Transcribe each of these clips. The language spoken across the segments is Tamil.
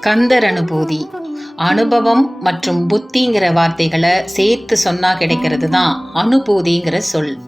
கந்தர் அனுபூதி அனுபவம் மற்றும் புத்திங்கிற வார்த்தைகளை சேர்த்து சொன்னா கிடைக்கிறது தான் அனுபூதிங்கிற சொல்.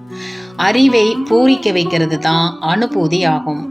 அறிவை பூரிக்க வைக்கிறது தான் அனுபூதி ஆகும்.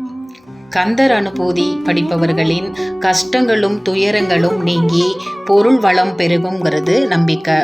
கந்தர் அனுபூதி படிப்பவர்களின் கஷ்டங்களும் துயரங்களும் நீங்கி பொருள் வளம் பெருகுங்கிறது நம்பிக்கை.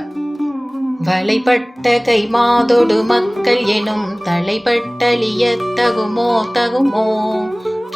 வலைப்பட்ட கைமாதொடு மக்கள் எனும் தலைப்பட்டலிய தகுமோ தகுமோ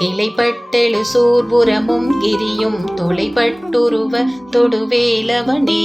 கிளைப்பட்டெழு சூர்புறமும் கிரியும் தொலைப்பட்டுருவ தொடுவேலவனே.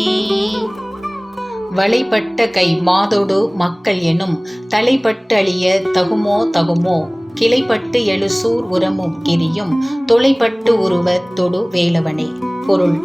வளைப்பட்ட கை மாதொடு மக்கள் எனும் தலைப்பட்டழிய தகுமோ தகுமோ. கிளைப்பட்டு எழுசூர் உரமும் கிரியும் தொலைப்பட்டு உருவ தொடு வேலவனே பொருள்.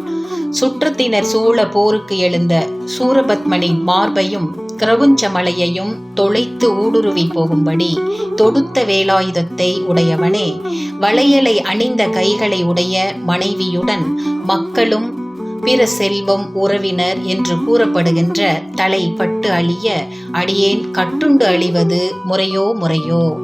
சுற்றத்தினர் சூழ போருக்கு எழுந்த சூரபத்மனின் மார்பையும் கிரவுஞ்ச மலையையும் தொலைத்து ஊடுருவி போகும்படி தொடுத்த வேலாயுதத்தை உடையவனே. வளையலை அணிந்த கைகளை உடைய மனைவியுடன் மக்களும் பிற செல்வம் உறவினர் என்று கூறப்படுகின்ற தலை பட்டு அழிய அடியேன் கட்டுண்டு அழிவது முறையோ முறையோ.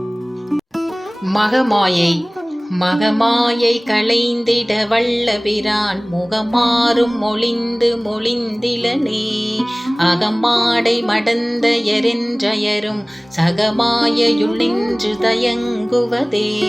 மகமாயை மகமாயை களைந்திட வல்லபிரான் முகமாறும் மொழிந்து மொழிந்திலனே. அகமாடை மடந்த எரென்றயரும் சகமாயையுள் நின்று தயங்குவதே.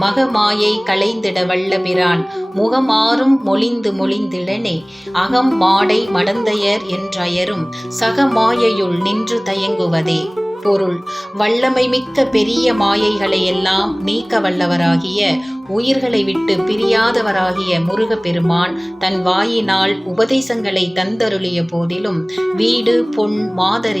மகமாயை களைந்திட வல்லபிரான் முகமாறும் மொழிந்து மொழிந்திலனே. அகம் மாடை மடந்தையர் என்றயரும் சகமாயையுள் நின்று தயங்குவதே. பொருள். வல்லமை மிக்க பெரிய மாயைகளை எல்லாம் நீக்க வல்லவராகிய உயிர்களை விட்டு பிரியாதவராகிய முருகப்பெருமான் தன் வாயினால் உபதேசங்களை தந்தருளிய போதிலும் வீடு பொன் மாதர்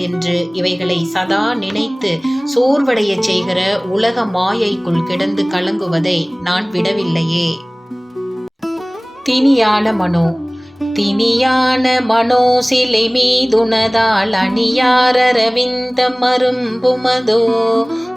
என்று இவைகளை சதா நினைத்து சோர்வடையச் செய்கிற உலக மாயைக்குள் கிடந்து கலங்குவதை நான் விடவில்லையே. தினியான மனோ தினியான மனோசிலை மீதுனதால் அணியாரரவிந்தம் அரும்புமதோ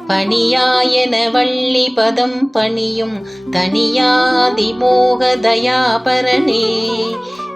பணியாயன வள்ளி பதம் பணியும் தனியாதிமோக தயாபரணே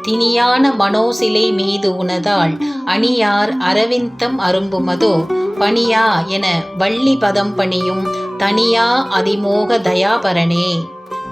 தினியான மனோசிலை மீது உனதால் அணியார் அரவிந்தம் அரும்புமதோ? பணியா என வள்ளி பதம் பணியும் தனியா அதிமோக தயாபரணே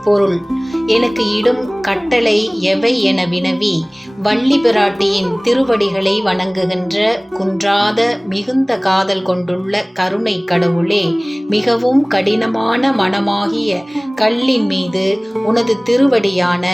பொருள். எனக்கு இடும் கட்டளை எவை என வினவி வள்ளி பிராட்டியின் திருவடிகளை வணங்குகின்ற குன்றாத மிகுந்த காதல் கொண்டுள்ள கருணை கடவுளே மிகவும் கடினமான மனமாகிய கல்லின் மீது உனது திருவடியான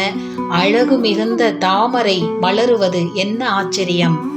அழகு மிகுந்த தாமரை மலருவது என்ன ஆச்சரியம்?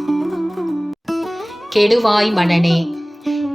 கெடுவாய் மனனே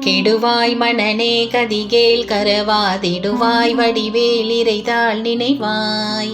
கெடுவாய் மணனே கதிகேல் கரவாதிடுவாய் வடிவேல் இறைதாள் நினைவாய்.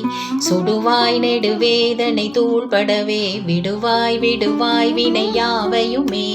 சுடுவாய் நெடுவேதனை தூள்படவே விடுவாய் விடுவாய் வினையாவையுமே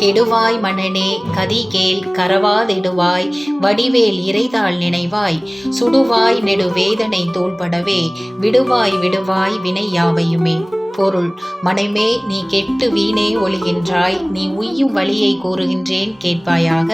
கெடுவாய் மணனே கதிகேல் கரவாதிடுவாய் வடிவேல் இறைதாள் நினைவாய். சுடுவாய் நெடுவேதனை தோள்படவே விடுவாய் விடுவாய் வினையாவையுமே பொருள். மனைமே நீ கெட்டு வீணே ஒளிகின்றாய் நீ உய்யும் வழியை கூறுகின்றேன் கேட்பாயாக.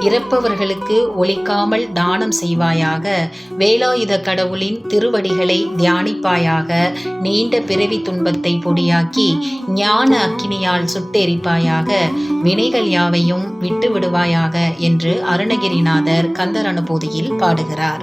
இறப்பவர்களுக்கு ஒழிக்காமல் தானம் செய்வாயாக. வேலாயுத கடவுளின் திருவடிகளை தியானிப்பாயாக. நீண்ட பிறவி துன்பத்தை பொடியாக்கி ஞான அக்கினியால் சுட்டெரிப்பாயாக. வினைகள் யாவையும் விட்டு விடுவாயாக என்று அருணகிரிநாதர் கந்தர் அனுபூதியில் பாடுகிறார்.